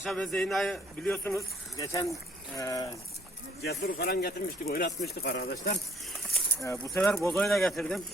Paşa ve Zeyna'yı biliyorsunuz. Geçen eee Cesur falan getirmiştik, oynatmıştık arkadaşlar. Eee, bu sefer Bozo'yu da getirdim.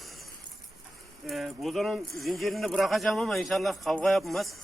Ee, Bozo'nun zincirini bırakacağım ama inşallah kavga yapmaz.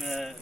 Ee,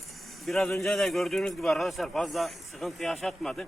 biraz önce de gördüğünüz gibi arkadaşlar fazla sıkıntı yaşatmadı.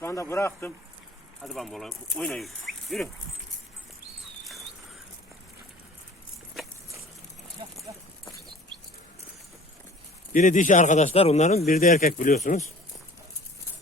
Şu anda bıraktım. Hadi ben oynayın. Yürü. Biri dişi arkadaşlar onların, biri de erkek biliyorsunuz.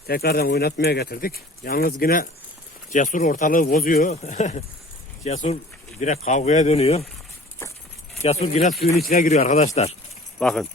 Tekrardan oynatmaya getirdik. Yalnız yine Cesur ortalığı bozuyor. Cesur direkt kavgaya dönüyor. Cesur yine suyun içine giriyor arkadaşlar. Bakın.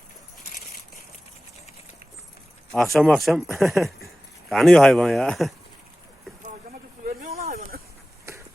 Akşam akşam kanıyor hayvan ya. Akşama da su vermiyor mu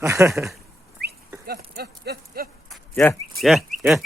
hayvana? Gel gel gel.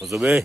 Bozo Bey. Gel gel.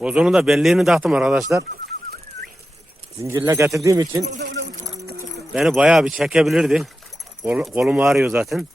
Bozonun da belleğini taktım arkadaşlar. Zincirle getirdiğim için beni bayağı bir çekebilirdi. Kol, kolum ağrıyor zaten.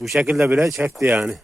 Bu şekilde bile çekti yani.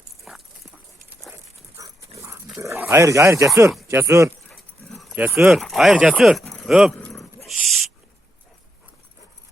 Hayır hayır cesur cesur. Cesur. Hayır cesur. Hop. Şşt.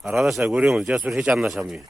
Arkadaşlar görüyor musunuz? Cesur hiç anlaşamıyor.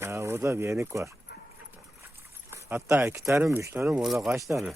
Ya orada bir yenik var. Hatta iki tane mi üç tane mi? Orada kaç tane?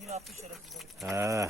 Yine attı şerefsiz. Ha.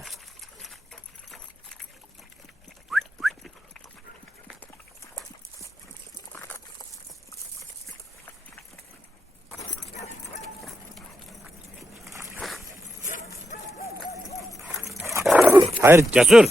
Hayır cesur.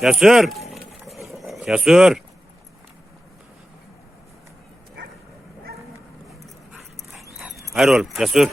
Cesur. Cesur. Hayır oğlum cesur.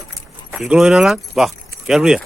Düzgün oyna lan. Bak gel buraya.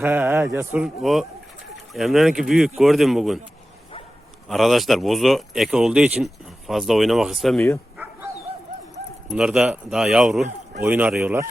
He he cesur o Emre'ninki büyük gördüm bugün. Arkadaşlar bozu eke olduğu için fazla oynamak istemiyor. Bunlar da daha yavru oyun arıyorlar.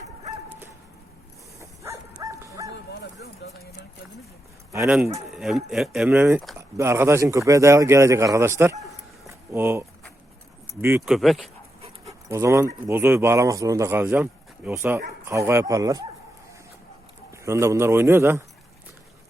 Aynen Em- E- Emre'nin arkadaşın köpeği de gelecek arkadaşlar. O büyük köpek. O zaman bozoyu bağlamak zorunda kalacağım. Yoksa kavga yaparlar. Şu anda bunlar oynuyor da.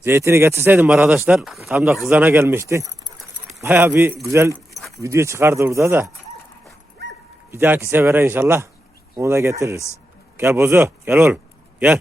Zeytini getirseydim arkadaşlar tam da kızana gelmişti. Baya bir güzel video çıkardı burada da. Bir dahaki sefere inşallah onu da getiririz. Gel bozu gel oğlum gel.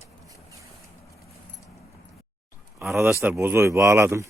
Arkadaşlar bozoyu bağladım.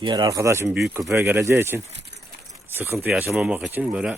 Diğer arkadaşım büyük köpeğe geleceği için sıkıntı yaşamamak için böyle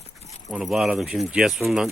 onu bağladım. Şimdi cesurla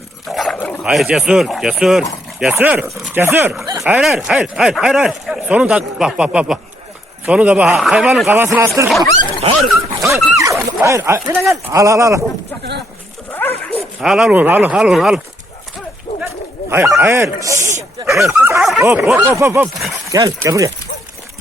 Hayır cesur, cesur, cesur, cesur. Hayır, hayır, hayır, hayır, hayır, hayır. Sonunda bak, bak, bak, bak. Sonunda bak, hayvanın kafasını astırdım. Hayır, hayır, hayır, hayır. Gel. Al, al, al. Al, al onu, al, al onu, al. Hayır, hayır. Şşş, hayır. Hop, hop, hop, hop. Gel, gel buraya.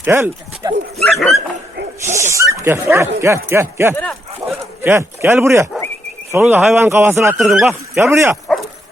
Gel. Gel gel gel gel gel. Gel gel buraya. Sonunda hayvanın kafasını attırdın bak. Gel buraya.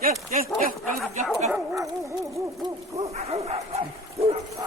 Gel gel gel. Gel.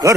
Dur.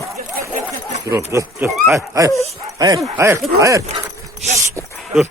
Dur dur dur. Hayır hayır. Hayır hayır hayır. Şşt, Dur.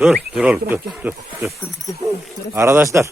Dur dur oğlum dur dur dur. Arkadaşlar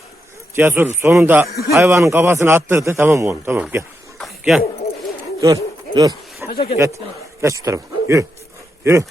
Cesur sonunda hayvanın kafasını attırdı. Tamam oğlum? Tamam gel. Gel. Dur dur. Hadi gel. Gel. Geç şu tarafa. Yürü. Yürü.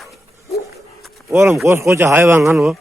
Oğlum koskoca hayvan lan o.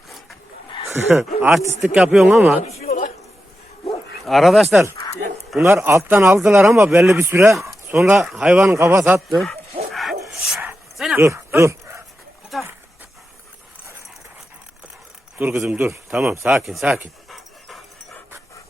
Artistlik yapıyorsun ama. Arkadaşlar bunlar alttan aldılar ama belli bir süre sonra hayvanın kafası attı. Zeynep. Dur dur. Tamam. Dur kızım dur. Tamam sakin sakin.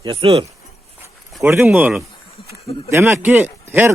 Cesur. Gördün mü oğlum? Demek ki her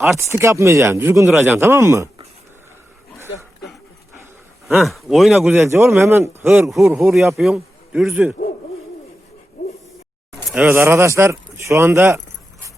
artistlik yapmayacaksın. Düzgün duracaksın tamam mı? Hah, oyna güzelce oğlum hemen hır hur hur yapıyorsun. Dürzü. Evet arkadaşlar şu anda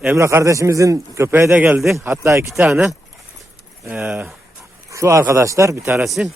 Emre kardeşimizin köpeği de geldi. Hatta iki tane. Ee, şu arkadaşlar bir tanesi.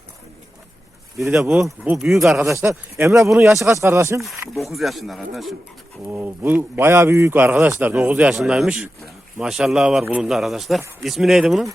Biri de bu. Bu büyük arkadaşlar. Emre bunun yaşı kaç kardeşim? 9 yaşında kardeşim. Oo, bu bayağı büyük arkadaşlar. 9 yaşındaymış. Bayağı büyük Maşallah var bunun da arkadaşlar. İsmi neydi bunun?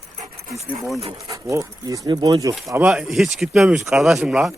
İsmi Boncuk. O ismi Boncuk. Ama hiç gitmemiş kardeşim la.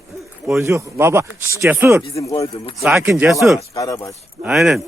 Boncuk. Baba şş, cesur. Bizim koyduğumuz. Sakin, cesur. Kalabaş, Karabaş, Aynen.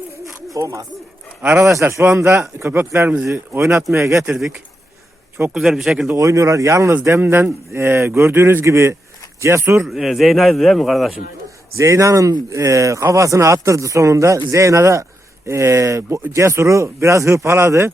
Thomas. Arkadaşlar şu anda köpeklerimizi oynatmaya getirdik. Çok güzel bir şekilde oynuyorlar. Yalnız deminden e, gördüğünüz gibi Cesur e, Zeyna'ydı değil mi kardeşim? Zeyna'nın e, kafasını attırdı sonunda. Zeyna da e, bu, Cesur'u biraz hırpaladı.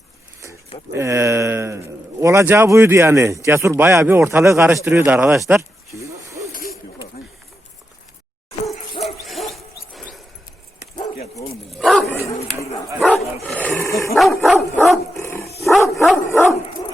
E, olacağı buydu yani. Cesur bayağı bir ortalığı karıştırıyordu arkadaşlar.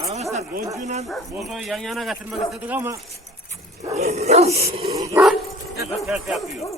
Arkadaşlar boncuğuyla bozoyu yan yana getirmek istedik ama bozu ters yapıyor.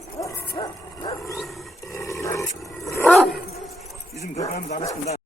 Bizim köpeğimiz alışkın da.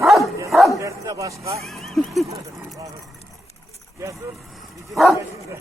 Cesur derdi de başka. Cesur bizim peşinde.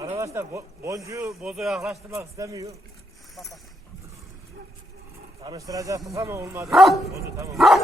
Arkadaşlar bo boncuğu bozoya yaklaştırmak istemiyor. Tanıştıracaktık ama olmadı. Bozu tamam.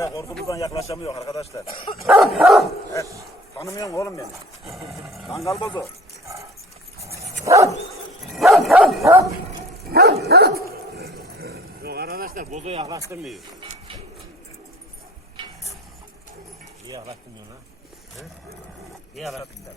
Bozaya korkumuzdan yaklaşamıyor arkadaşlar. evet. Tanımıyorsun oğlum beni. Kangal bozu. Yok arkadaşlar bozu yaklaştırmıyor. Niye yaklaştırmıyor lan? He? Niye yaklaştırmıyor?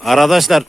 Arkadaşlar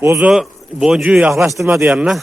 bozu boncuğu yaklaştırmadı yanına.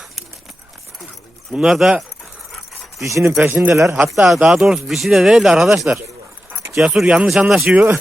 Bunlar da dişinin peşindeler. Hatta daha doğrusu dişi de değil de arkadaşlar. Cesur yanlış anlaşıyor.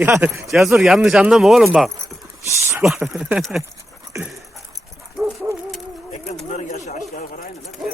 Cesur yanlış anlama oğlum bak. Şşş, bak. Ekran bunların yaşı aşağı yukarı aynı lan.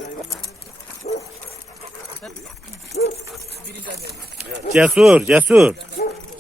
Cesur, cesur.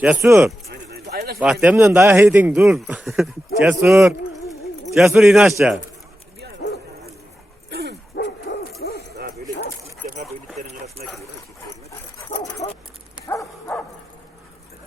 Cesur. Bak demden dayak yedin dur. cesur. Cesur in aşağı.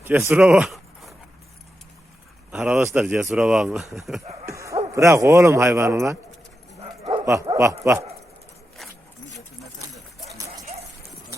Cesura bak. Arkadaşlar cesura bak. Bırak oğlum hayvanı lan. Bak bak bak.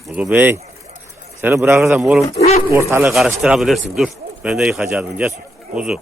Kuzu Bey. Seni bırakırsam oğlum ortalığı karıştırabilirsin. Dur. Ben de yıkacaktım cesur. Kuzu.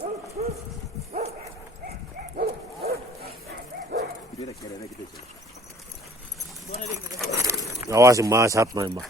Yavaşın maaş atmayın bak.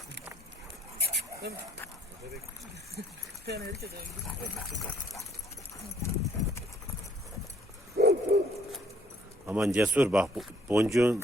Aman cesur bak boncuğun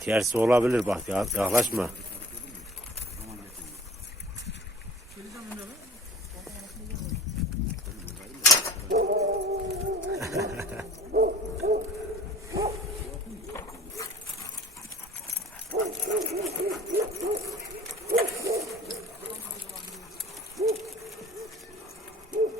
tersi olabilir bak ya- yaklaşma.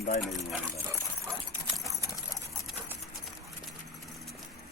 Aynen yanında.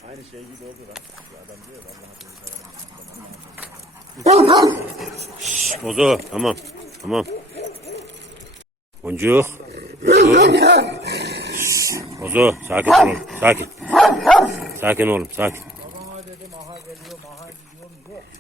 Aynı şey gibi oldu lan. Adam diyor Allah'a Şşş bozu tamam tamam. Boncuk. Bozu. Şşş, Bozu sakin olun sakin. Sakin olun sakin.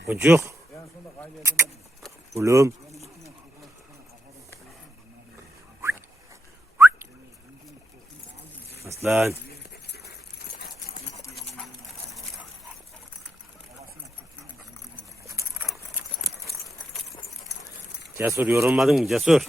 Boncuk. Oğlum. Aslan. Cesur yorulmadın mı Cesur?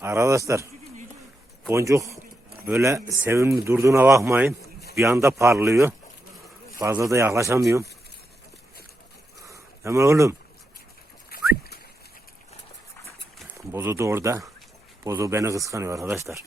Arkadaşlar boncuk böyle sevimli durduğuna bakmayın. Bir anda parlıyor. Fazla da yaklaşamıyorum. Hemen oğlum. Bozo da orada. Bozo beni kıskanıyor arkadaşlar.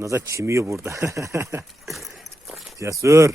Da çimiyor burada. Cesur.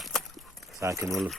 Sakin olun.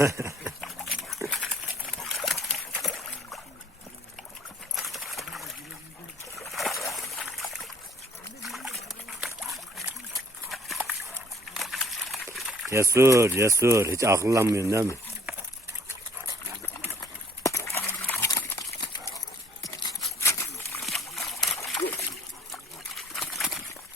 Cesur, cesur. Hiç akıllanmıyorsun değil mi?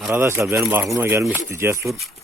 Arkadaşlar benim aklıma gelmişti Cesur.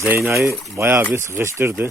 Zeyna'yı bayağı bir sıkıştırdı.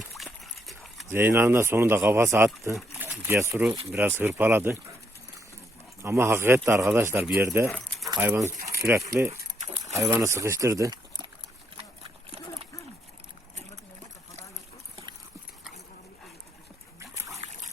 Zeyna'nın da sonunda kafası attı. Cesur'u biraz hırpaladı. Ama hak etti arkadaşlar bir yerde. Hayvan sürekli hayvanı sıkıştırdı.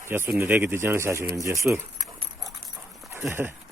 Cesur nereye gideceğini şaşırıyorum Cesur.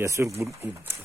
Cesur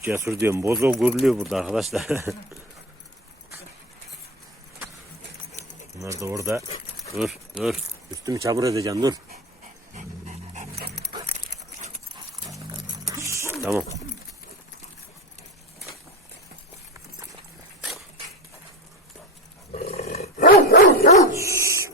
cesur diyorum. Bozo guruluyor burada arkadaşlar. Bunlar da orada. Dur, dur. Üstümü çabur edeceğim, dur. Tamam.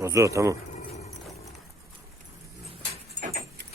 Bozo tamam.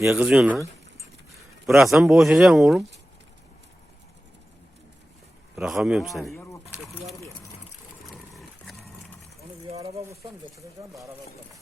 Niye kızıyorsun lan? Bıraksam boğuşacaksın oğlum. Bırakamıyorum seni. Onu bir araba bulsam götüreceğim de araba bulamam.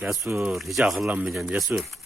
Cesur. Hiç akıllanmayacaksın cesur.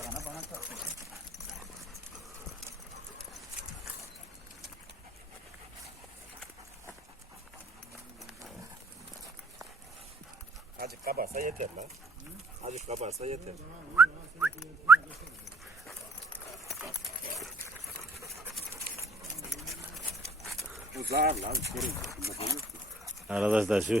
Arkadaşlar şu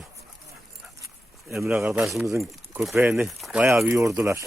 Emre kardeşimizin köpeğini bayağı bir yordular.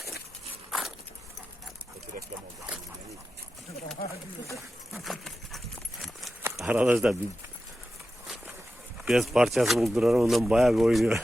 Arkadaşlar bir bez parçası buldular ondan bayağı bir oynuyor.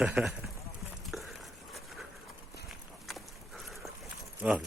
Bak.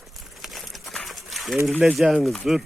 Devrileceğiniz dur.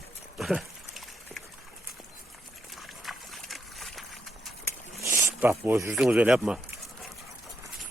Bak boğuşursunuz öyle yapma.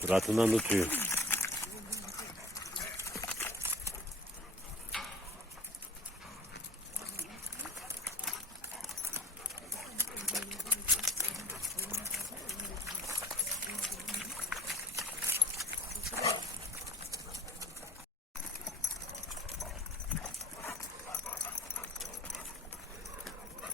Suratından tutuyor.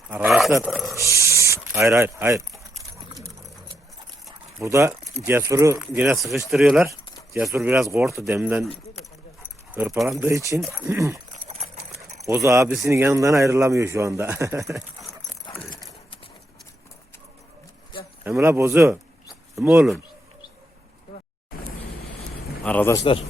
Arkadaşlar hayır hayır hayır. Cesur'u yine sıkıştırıyorlar. Cesur biraz korktu deminden hırpalandığı için. Bozu abisinin yanından ayrılamıyor şu anda. La Bozu. Hem oğlum. Arkadaşlar.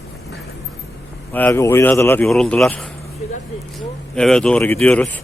Bayağı bir oynadılar, yoruldular. Eve doğru gidiyoruz.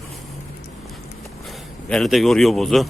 Beni de yoruyor bozu.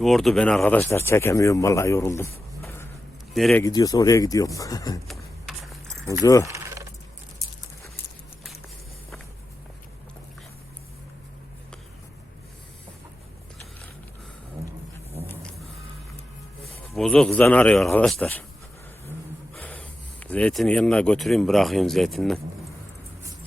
Yordu ben arkadaşlar çekemiyorum vallahi yoruldum. Nereye gidiyorsa oraya gidiyorum. bozu. Bozu kızan arıyor arkadaşlar. Zeytin yanına götüreyim bırakayım zeytinden.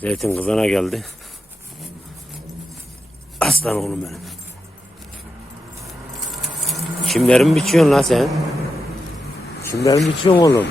Zeytin kızana geldi. Aslan oğlum benim. Çimlerimi biçiyorsun lan sen. Çimlerimi biçiyorsun oğlum.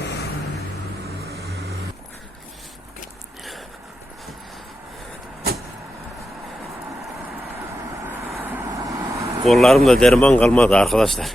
Kollarımda derman kalmadı arkadaşlar.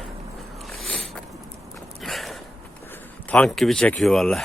Tank gibi çekiyor vallahi.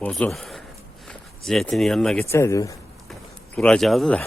Bozu zeytinin yanına gitseydi duracaktı da.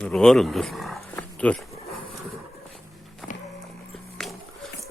Dur oğlum dur. Dur.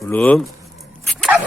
Oğlum.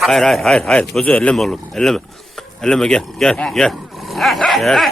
Hayır hayır hayır hayır. Bozu elleme oğlum. Elleme. Elleme gel gel gel. Gel.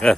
Gel.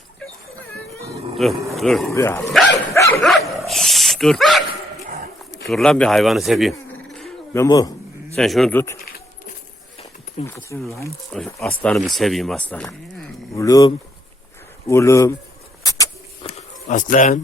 Dur dur. Bir. Şşş, dur. Dur lan bir hayvanı seveyim. Memo sen şunu tut. Bin kısır lan. Aslanı bir seveyim aslanı. Oğlum. Oğlum. Aslan.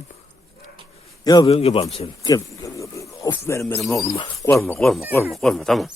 Ne yapıyorsun? Seveyim. Gel, gel, gel, gel. Of benim benim oğluma. Korkma korkma korkma korkma tamam.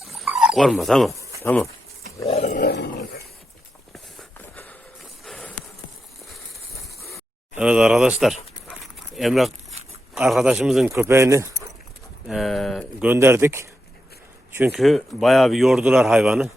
Korkma tamam. Tamam. Evet arkadaşlar. Emrah arkadaşımızın köpeğini eee, gönderdik. Çünkü bayağı bir yordular hayvanı.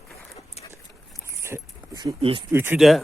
Şu üçü de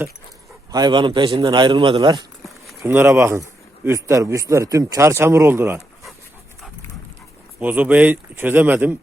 hayvanın peşinden ayrılmadılar. Şunlara bakın. Üstler, üstler tüm çarçamur oldular. Bozo Bey'i çözemedim.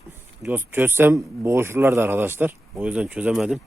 Çözsem boğuşurlardı arkadaşlar. O yüzden çözemedim.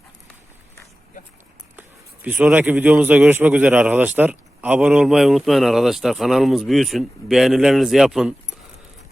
Bir sonraki videomuzda görüşmek üzere arkadaşlar. Abone olmayı unutmayın arkadaşlar. Kanalımız büyüsün. Beğenilerinizi yapın.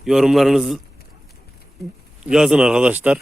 Yorumlarınızı yazın arkadaşlar.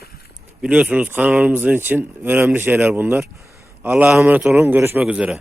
Biliyorsunuz kanalımızın için önemli şeyler bunlar. Allah'a emanet olun. Görüşmek üzere.